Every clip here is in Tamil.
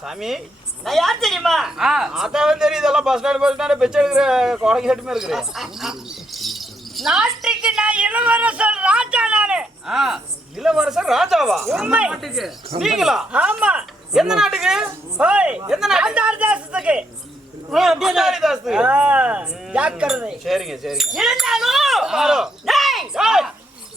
சாமி. நான் யார் தெரியுமா? அதான் தெரியுது எல்லாம் பஸ் ஸ்டாண்ட் பஸ் ஸ்டாண்ட் பிச்சை எடுக்கிற குழந்தை கட்டுமே இருக்கிறேன் நாட்டுக்கு நான் இளவரசர் ராஜா நானு. ஆ. இளவரசர் ராஜாவா? உண்மை. நீங்களா? ஆமா. எந்த நாட்டுக்கு? ஓய் எந்த நாடு? காந்தார் தேசத்துக்கு ஜாக்கிரதை. சரிங்க சரிங்க. இருந்தாலும்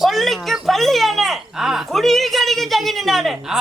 கொள்ளைக்கு பள்ளி என்ன? ஆ. குடியை கடிக்க தகினி நானு. ஆ.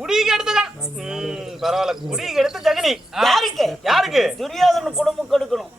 குடிக்கு எடுத்துதான் ம், பரவாயில்ல. குடிக்கு எடுத்து ஜெகனி. யாருக்கு? யாருக்கு? துரியோதன குடும்பம் கொடுக்கணும்.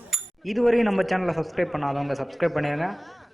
இதுவரை நம்ம சேனலை சப்ஸ்கிரைப் பண்ணாதவங்க சப்ஸ்கிரைப் பண்ணிடுங்க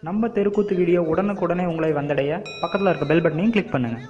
நம்ம தெருக்கூத்து வீடியோ உடனுக்குடனே உங்களை வந்தடைய. பக்கத்தில் இருக்க பெல் பட்டனையும் கிளிக் பண்ணுங்கள்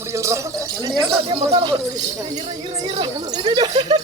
முடியலடா. ஏன்டா நீ மத்தால போற? இரு, இரு, இரு. இரு, இரு.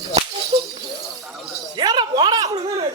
ஏறா, போடா.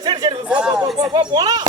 சரி சரி போ போ போ போ போ போலாம்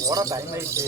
போடா டைம் ஆயிடுச்சு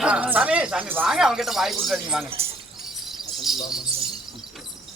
ஆ, சாமி சாமி வாங்க அவன்கிட்ட வாய் கொடுக்காதீங்க வாங்க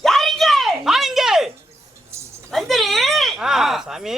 யாருங்க வாங்க மந்திரி ஆ, சாமி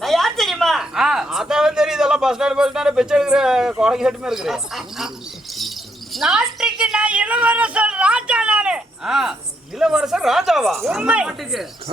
நான் யார் தெரியுமா? அதான் தெரியுது எல்லாம் பஸ் ஸ்டாண்ட் பஸ் ஸ்டாண்ட் பிச்சை எடுக்கிற குழந்தை கட்டுமே இருக்கிறேன். நாட்டுக்கு நான் இளவரசர் ராஜா நானு. இளவரசர் ராஜாவா? உண்மை.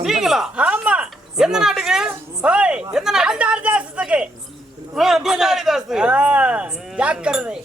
நீங்களா? ஆமா. எந்த நாட்டுக்கு? ஓய் எந்த நாடு? காந்தார் தேசத்துக்கு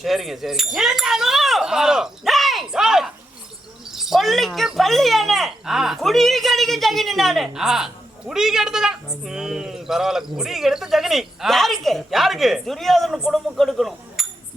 சரிங்க சரிங்க. இருந்தாலும் கொள்ளைக்கு பள்ளி என்ன? ஆ. குடியை கடிக்க தகினி நானு குடிக்கு எடுத்துதான் ம், பரவாயில்ல. குடிக்கு எடுத்து ஜெகனி யாருக்கு? யாருக்கு? துரியோதன குடும்பம் கொடுக்கணும்.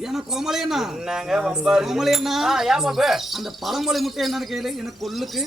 ஏன்னா கோமலையண்ணா? கோமலையண்ணா. ஆ, ஏன் பாப்பு? அந்த பழமொழி முட்டை என்னன்னு கேளு. எனக்கு கொல்லுக்கு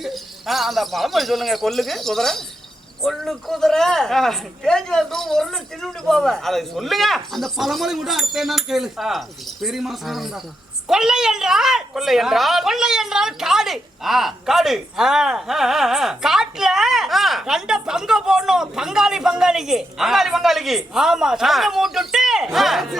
ஆ, அந்த பழமொழி சொல்லுங்க. கொல்லுக்கு குதிரை. கொள்ளு குதிரை. ஆ. பேஞ்சு வைக்கும் ஒரு தின்னுட்டு போவ. அதை சொல்லுங்க. அந்த பழமொழி முட்டை அர்த்தம் என்னன்னு கேளு. பெரிய மனசாரா கொள்ளை என்றால் கொள்ளை என்றால்? கொள்ளை என்றால் காடு. ஆ. காடு ரெண்ட பங்க போடணும். பங்காளி பங்காளிக்கு. பங்காளி பங்காளிக்கு. ஆமா சண்டை மூட்டுட்டு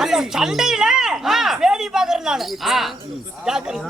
அந்த சண்டையில வேடி பாக்குறேன் நானு.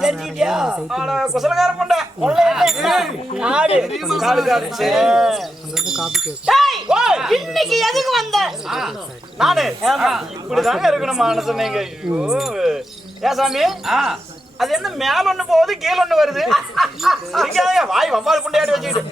தெரிஞ்சுக்கிட்டியா? காடு சரி. டேய், இன்னைக்கு எதுக்கு வந்த? நானு? இப்படிதாங்க இருக்கணும் மனசு நீங்க ஐயோ. ஏன் சாமி? அது என்ன மேல ஒண்ணு போகுது கீழ ஒண்ணு வருது? வாய் வவ்வால் புண்டையாடி வச்சுக்கிட்டு.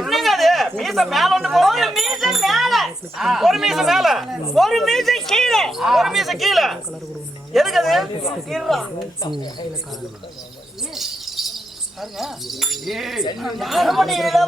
என்னங்க அது? மீச மேல ஒண்ணு ஒரு போகுது மீச மேல. ஒரு மீச மேல. ஒரு மீச கீழே. ஒரு மீச கீழ. எதுக்கு அது?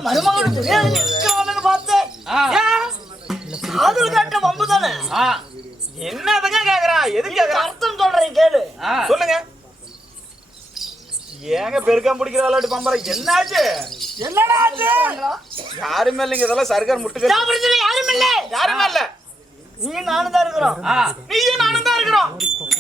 மருமகன் பார்த்தேன். கேட்ட வம்பு தானே? என்னதுங்க கேக்குறான் எதுக்கு கேக்குறான் அர்த்தம் சொல்றேன் கேளு. சொல்லுங்க. ஏங்க பெருக்கம் பிடிக்கிற விளையாட்டு பம்பர என்னாச்சு? என்னடா அது? யாருமே இல்லைங்க இதெல்லாம் சர்க்கார் முட்டுக்க யாரும் இல்ல. யாருமே இல்ல. நீ நானும் தான் இருக்கிறோம். நீயும் நானும் தான் இருக்கிறோம்.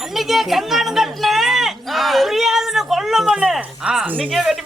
அன்னைக்கே கங்காணம் கட்டினேன் புரியாதுன்னு கொல்ல பண்ணு ஆ இன்னைக்கே கட்டி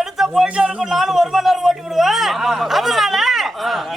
எடுத்த போயிட்டு இருக்கும் நானும் ஒரு மணி நேரம் ஓட்டி விடுவேன் அதனால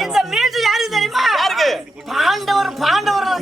இந்த மீசு யாருக்கு தெரியுமா யாருக்கு பாண்டவர் பாண்டவர் இருக்கு ஆ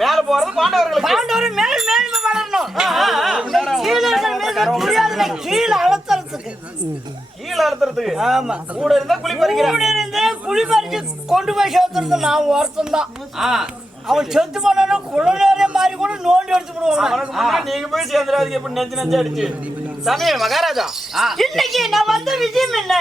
மேல போறது பாண்டவர்களுக்கு. பாண்டவர் மேல் மேல் வளரணும் கீழே புரியாதுல அழுத்தறதுக்கு. கீழே அறுத்துறதுக்கு ஆமா. கூட இருந்தா குழி பறிக்கிறேன் கூட இருந்து குழி பறிச்சு கொண்டு போய் சேர்த்துறது நான் ஒருத்தன் தான். ஆ. அவன் செத்து போனானா குழந்தைய மாதிரி கூட நோண்டி எடுத்து முன்னாடி நீங்க போய் சேர்ந்துடாதீங்க இப்படி நெஞ்சு நெஞ்சு அடிச்சு. சாமி மகாராஜா. இன்னைக்கு நான் வந்த விஷயம் என்ன?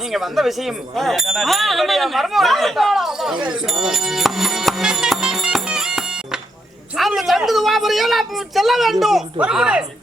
நீங்க வந்த விஷயம். அவனை கண்டது வாபரையில் செல்ல வேண்டும்.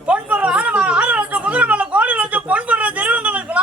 பொன் பொருள் ஆறு ஆறு லட்சம் குதிரை மேல கோடி லட்சம் பொன் பொருள் தெருவங்களுக்கு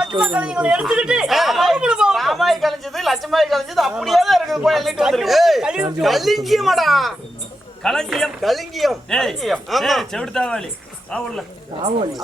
லட்சமாக்களையும் எடுத்துக்கிட்டு. ராமாய் கழிஞ்சது லட்சமாய் கழிஞ்சது அப்படியே தான் இருக்குது போய் எழுதிட்டு வந்துருக்கு. கலிங்கியமாடா களஞ்சியம் கலிங்கியம் செவிடுத்தாவாளி வா உள்ள.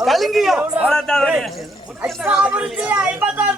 கலிங்கியம்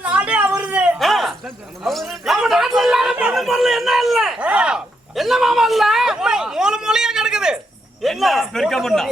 நாடே அவருது. நம்ம நாட்டுல பொண்ணு பொருள் என்ன இல்ல? என்ன மாமா இல்ல? மூல மூலையா கிடக்குது. என்ன? பெருக்க பண்ணா?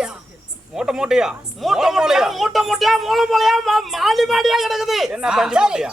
மூட்டை மூட்டையா? மூட்டை மூட்டையா? மூட்டை மூட்டையா? மூல மூலையா மாடி மாடியா கிடக்குது. என்ன பஞ்சு மூட்டையா?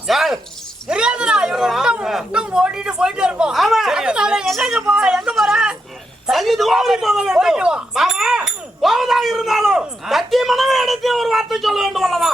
தெரியாதுடா இவன் ஓடிட்டு போயிட்டு இருப்போம் ஆமா. அதனால என்னங்க போ எங்க போற? சரி. துவாரி போக வேண்டும். மாமா இருந்தாலும் கட்டி மனமே எடுத்து ஒரு வார்த்தை சொல்ல வேண்டும் அல்லவா?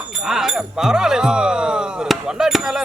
பரவாயில்ல.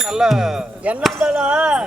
நல்ல என்ன இருந்தாலும்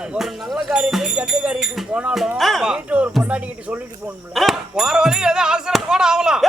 போனாலும் வீட்டு ஒரு பொண்டாட்டிக்கிட்ட சொல்லிட்டு போகணும்ல. போற வழி ஏதோ ஆக்சிடென்ட் கூட ஆகலாம்.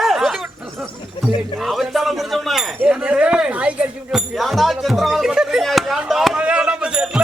அவச்சாலம் முடிச்சவனே ஏய், நேத்து நாய் கடிச்சு விட்டு ஏன்டா சித்திரவதை பண்றீங்க? ஏன்டா மலையாளம் செட்ல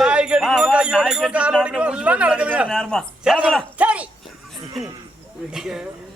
நாய் கடிக்கும் கை அடிக்கும் கால் அடிக்கும் எல்லாம் நடக்குது. நேரமா. சரி.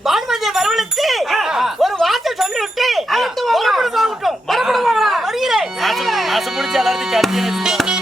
பானுமதியை வரவழைத்து ஒரு வார்த்தை போகட்டும். புறப்பட்டு போகலாம். வருகிறேன். பிடிச்ச எல்லாத்தையும் கட்டி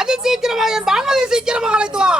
அதி சீக்கிரமா என் பான்மதி சீக்கிரமா அழைத்து வா.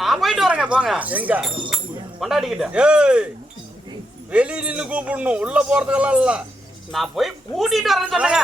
நான் போயிட்டு வரேங்க போங்க. எங்க? கொண்டாடிக்கிட்ட ஏய் வெளிய நின்னு கூப்பிடணும். உள்ள போறதுக்கெல்லாம் இல்ல. நான் போய் கூட்டிட்டு வரேன்னு சொன்னேங்க.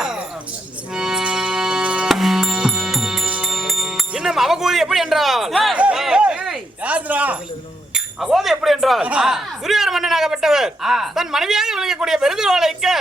இன்னும் அவகூதி எப்படி என்றால்? யாருடா? அகோதி எப்படி என்றால் துரியார் மன்னனாகப்பட்டவர் தன் மனைவியாக விளங்கக்கூடிய பெருந்திருவாளைக்கு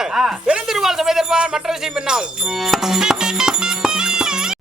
பெருந்திருவாள் சமேதற்பார் மற்ற விஷயம் பின்னால்.